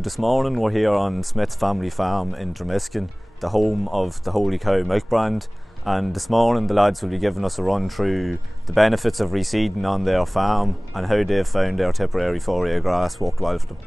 This morning we're here on Smyth's family farm in Dromiskin, the home of the Wholey Cow milk brand. And this morning the lads will be giving us a run through the benefits of reseeding on their farm and how they've found their Tipperary 4A grass worked well for them.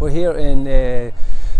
We're here in uh,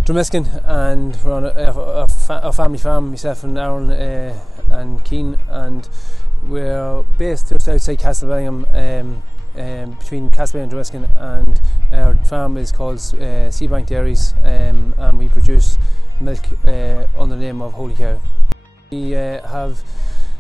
Dromiskin and we're on a, a, a, family farm, myself and Aaron uh, and Keen, and we're based just outside Castlebellingham, um, um, between Castlebellingham and Dromiskin, and our farm is called uh, Seabank Dairies, um, and we produce milk uh, under the name of Wholey Cow. We uh, have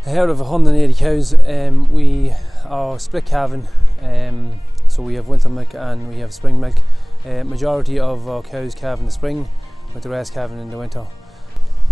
a herd of 180 cows. Um, we are split calving, um, so we have winter milk and we have spring milk. Uh, majority of our cows calve in the spring, with the rest calving in the winter.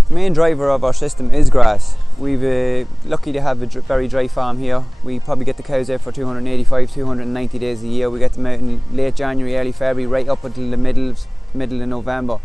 Main driver of our system is grass. We're uh, lucky to have a very dry farm here. We probably get the cows out for 285, 290 days a year. We get them out in late January, early February, right up until the middle of, middle of November.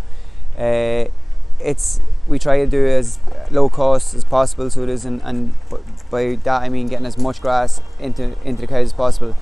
Uh, it's we try to do as low cost as possible so it is and, and by that I mean getting as much grass into into the cows as possible.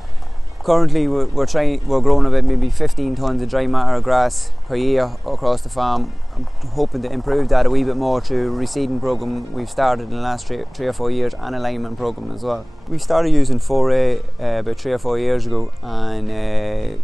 Currently we're, we're trying we're growing about maybe 15 tons of dry matter grass per year across the farm. I'm hoping to improve that a wee bit more through reseeding program we've started in the last three, three or four years and alignment program as well. We started using 4A uh, about three or four years ago and uh,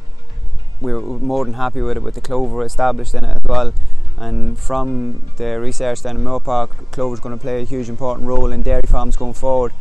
we were more than happy with it with the clover established in it as well and from the research down in Moorepark, clover is going to play a huge important role in dairy farms going forward.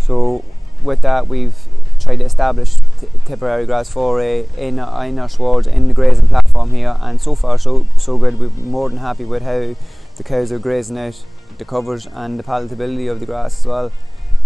So with that we've tried to establish Tipperary grass 4A in, in our swards, in the grazing platform here and so far so, so good. We're more than happy with how the cows are grazing out the covers and the palatability of the grass as well.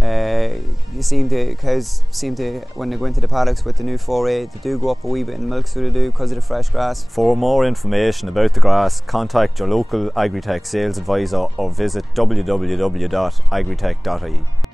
Uh, you seem to cows seem to when they go into the paddocks with the new 4A they do go up a wee bit in milk so they do because of the fresh grass. For more information about the grass contact your local Agritech sales advisor or visit www.agritech.ie.